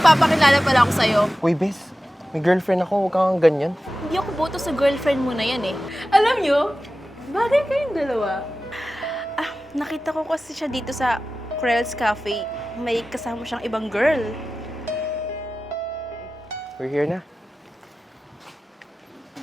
ipapakilala pala ako sa'yo. Uy, bes. May girlfriend ako. Huwag kang ganyan. Hindi ako boto sa girlfriend mo na yan eh. Alam nyo, bagay kayong dalawa. Ah, nakita ko kasi siya dito sa Krell's Cafe. May kasama siyang ibang girl. We're here na.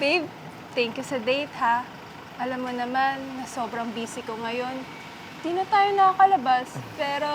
Babe, thank you sa date ha. Alam mo naman na sobrang busy ko ngayon. Di na tayo nakakalabas, pero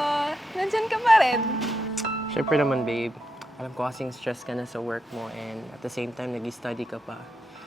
nandyan ka pa rin. Siyempre naman, babe. Alam ko kasing stress ka na sa work mo and at the same time, nag-study ka pa.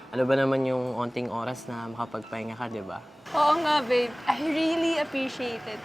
Ano ba naman yung onting oras na makapagpahinga ka, di ba? Oo nga, babe. I really appreciate it.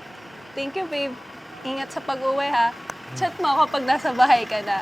Thank you, babe. Ingat sa pag-uwi ha. Chat mo ako pag nasa bahay ka na.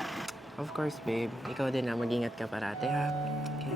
Of course, babe. Ikaw din na mag-ingat ka parate, ha? Okay.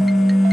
Okay.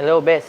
Hello, Bes.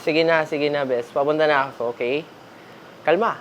Sige na, sige na, Bes. Papunta na ako, okay? Kalma.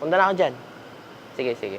Punta na ako dyan. Sige, sige.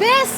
Bes!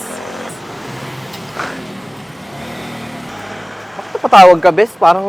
Bakit napatawag ka, Bes? Parang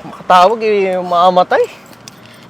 makatawag eh, mamamatay.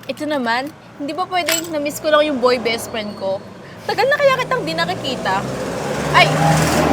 Ito naman, hindi ba pwedeng na-miss ko lang yung boy best friend ko? Tagal na kaya kitang di nakikita. Ay,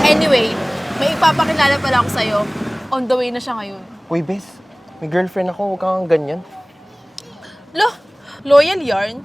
anyway, may ipapakilala pala ako sa'yo. On the way na siya ngayon. Uy, Bes. May girlfriend ako. Huwag kang ganyan. Lo, loyal yarn?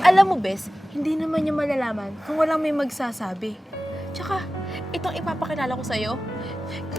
Alam mo, Bes, hindi naman niya malalaman kung walang may magsasabi. Tsaka, itong ipapakilala ko sa'yo,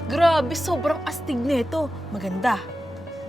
grabe, sobrang astig nito. Maganda,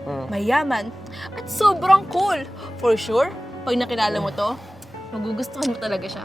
Hmm. mayaman, at sobrang cool. For sure, pag nakilala mo to, magugustuhan mo talaga siya.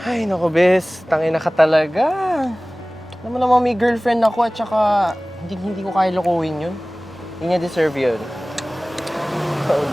Ay, naku, Bes. Tangina ka talaga. Alam mo naman may girlfriend ako at saka hindi, hindi ko kaya lokohin yun. Hindi niya deserve yun.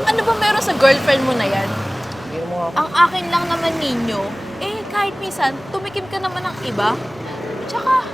Ano ba meron sa girlfriend mo na yan? Hindi mo nga ako. Ang akin lang naman ninyo, kahit minsan, tumikim ka naman ng iba. Tsaka,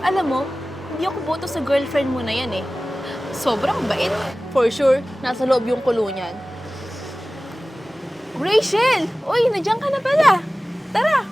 alam mo, hindi ako boto sa girlfriend mo na yan eh. Sobrang bait. For sure, nasa loob yung kulo niyan. Rachel! Uy, nandiyan ka na pala. Tara!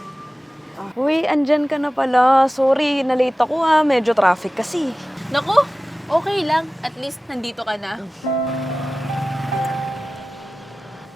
Uy, andyan ka na pala. Sorry, na-late ako ha. Medyo traffic kasi. Naku, okay lang. At least nandito ka na.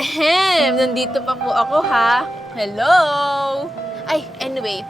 Ahem, nandito pa po ako ha. Hello! Ay, anyway.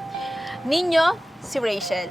Ninyo, si Rachel.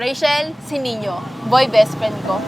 Rachel, si Ninyo. Boy best friend ko.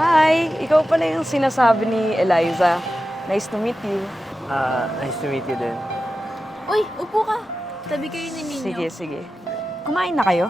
Hi, ikaw pala yung sinasabi ni Eliza. Nice to meet you. Ah, nice to meet you din. Uy, upo ka. Tabi kayo ni Ninyo. Sige, sige. Kumain na kayo?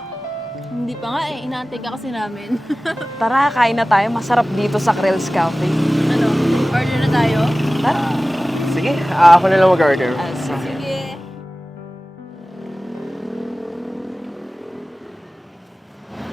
Hindi pa nga eh. Inaantay ka kasi namin. Tara, kain na tayo. Masarap dito sa Krell's Cafe. ano, order na tayo? Tara. Sige, ah, ako na lang mag-order. Ah, sige.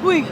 Uy!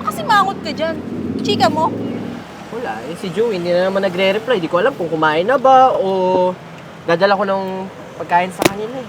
Kasi mangot ka dyan. Chika mo. Wala, eh, si Joey hindi na naman nagre-reply. Di ko alam kung kumain na ba o dadala ko ng pagkain sa kanila eh.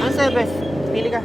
Ano sa'yo, Bes? Pili ka.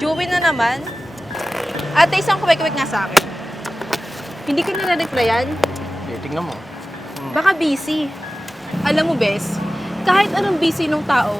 Joey na naman. Ate, isang kuwek-kuwek nga sa akin. Hindi ka na na-replyan? Sige, tingnan mo. Baka busy. Alam mo, Bes, kahit anong busy ng tao,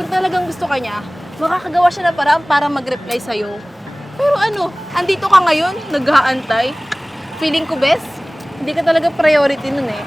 kung talagang gusto ka niya, makakagawa siya ng paraan para mag-reply sa'yo. Pero ano, andito ka ngayon, nag-aantay. Feeling ko, Bes, hindi ka talaga priority nun eh.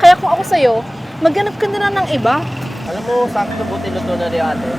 Kaya kung ako sa'yo, maghanap ka na lang ng iba. Alam mo, sakto buti luto na rin ate.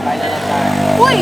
Kain na lang tayo. Uy!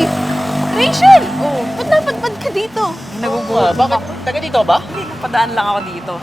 Rachel! Oh. Ba't napadpad ka dito? Nagugutom bakit? Taga dito ba? Hindi, napadaan lang ako dito.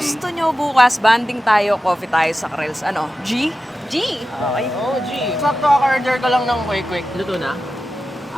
Gusto nyo bukas, banding tayo, coffee tayo sa Krell's. Ano, G? G! Okay. Oh, G. Sakto ka-order ka lang ng quick-quick. Luto na?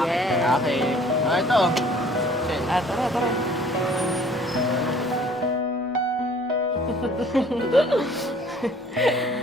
Yes. Okay. Ah, ito. Shit. Ah, tara, tara.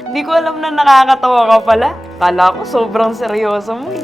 Hindi ko alam na nakakatawa ka pala. Kala ko sobrang seryoso mo eh.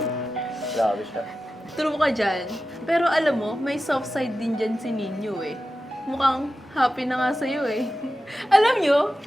Grabe siya. True ka dyan. Pero alam mo, may soft side din dyan si Ninyo eh. Mukhang happy na nga sa'yo eh. alam nyo,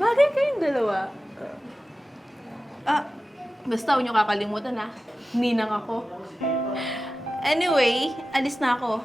bagay kayong dalawa. Ah, basta huwag niyo kakalimutan ha. Ninang ako. Anyway, alis na ako.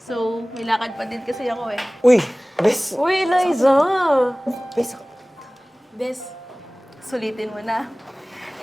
So, may lakad pa din kasi ako eh. Uy, bes! Uy, Liza! Bes, Bes, sulitin mo na.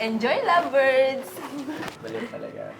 Enjoy, lovebirds! Baliw talaga.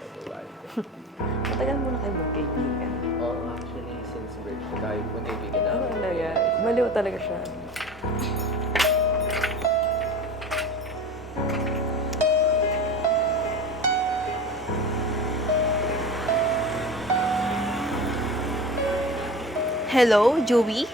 Tayo po kaibigan namin. Talaga. Baliw talaga siya. Hello, Joey?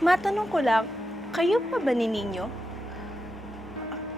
Matanong ko lang, kayo pa ba ni Ninyo?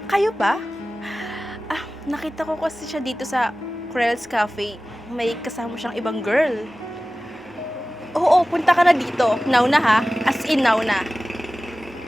Kayo pa? Ah, nakita ko kasi siya dito sa Krell's Cafe. May kasama siyang ibang girl. Oo, punta ka na dito. Now na ha. As in now na.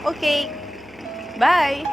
Okay. Bye.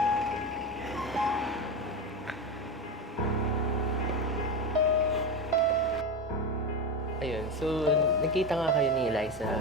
Ayun, so, nagkita nga kayo ni Eliza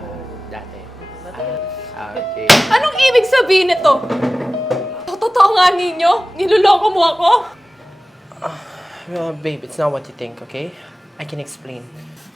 dati. Ah, okay. Anong ibig sabihin nito? Totoo nga ninyo? Niloloko mo ako? Well, babe, it's not what you think, okay? I can explain.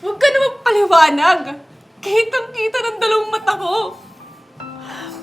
Huwag ka naman paliwanag. Kitang-kita ng dalawang mata ko.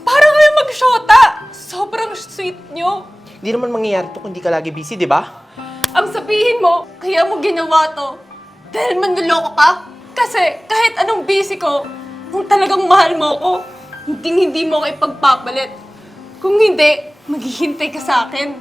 Para kayo magsyota. Sobrang sweet nyo. Hindi naman mangyayari to kung di ka lagi busy, di ba? Ang sabihin mo, kaya mo ginawa to. Dahil manluloko ka. Kasi kahit anong busy ko, kung talagang mahal mo ako, hindi hindi mo ako ipagpapalit. Kung hindi, maghihintay ka sa akin.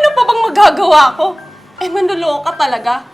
ano pa bang magagawa ko? Eh, manluloko ka talaga.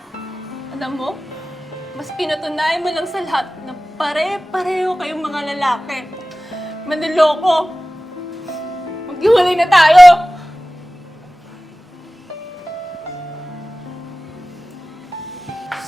Alam mo, mas pinatunayan mo lang sa lahat na pare-pareho kayong mga lalaki. Manluloko. Maghiwalay na tayo!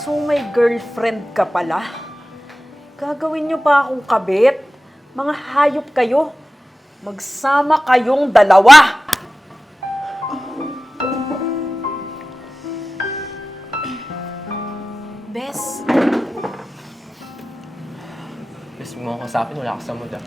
So may girlfriend ka pala? Gagawin niyo pa akong kabit? Mga hayop kayo. Magsama kayong dalawa. Bes, Mo akong kasapin, wala ka sa mood, ah.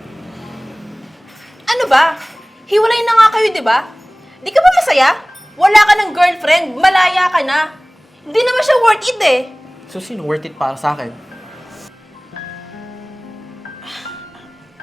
ano ba? Hiwalay na nga kayo, di ba? Di ka ba masaya? Wala ka ng girlfriend, malaya ka na. Hindi naman siya worth it eh. So, sino worth it para sa akin?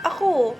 Ako.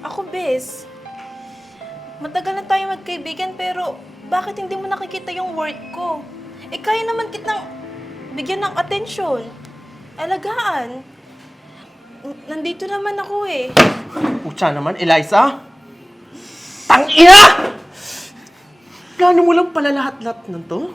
Ako, Bes. Matagal na tayo magkaibigan pero bakit hindi mo nakikita yung worth ko? Eh, kaya naman kitang bigyan ng atensyon. Alagaan. Nandito naman ako eh. Pucha naman, Eliza! Tangina! Plano mo lang pala lahat-lahat ng to?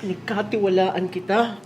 Pinagkatiwalaan kita.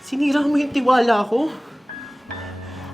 Sinira mo yung tiwala ko.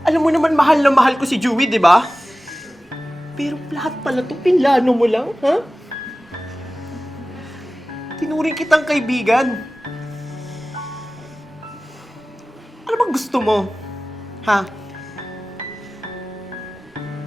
Alam mo naman, mahal na mahal ko si Joey, di ba? Pero lahat pala to, pinlano mo lang, ha? Tinuring kitang kaibigan. Gusto mo? Ha?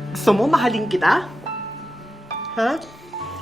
Gusto mo mahalin kita? Ha?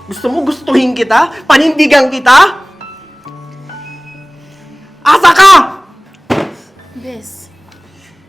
Gusto mo gustuhin kita? Panindigan kita? Asa ka! Bes,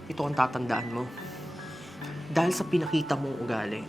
Ito ang tatandaan mo. Dahil sa pinakita mong ugali,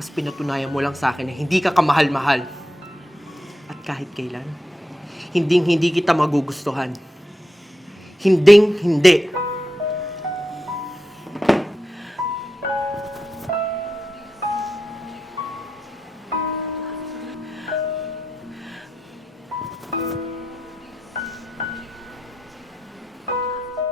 mas pinatunayan mo lang sa akin na hindi ka kamahal-mahal. At kahit kailan, hinding hindi kita magugustuhan. Hinding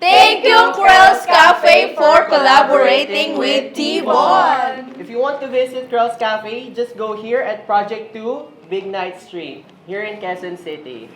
Thank you, Krell's Cafe, for collaborating with T-Bon. If you want to visit Curls Cafe, just go here at Project 2, Big Night Street, here in Quezon City.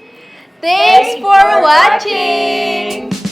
Thanks for watching!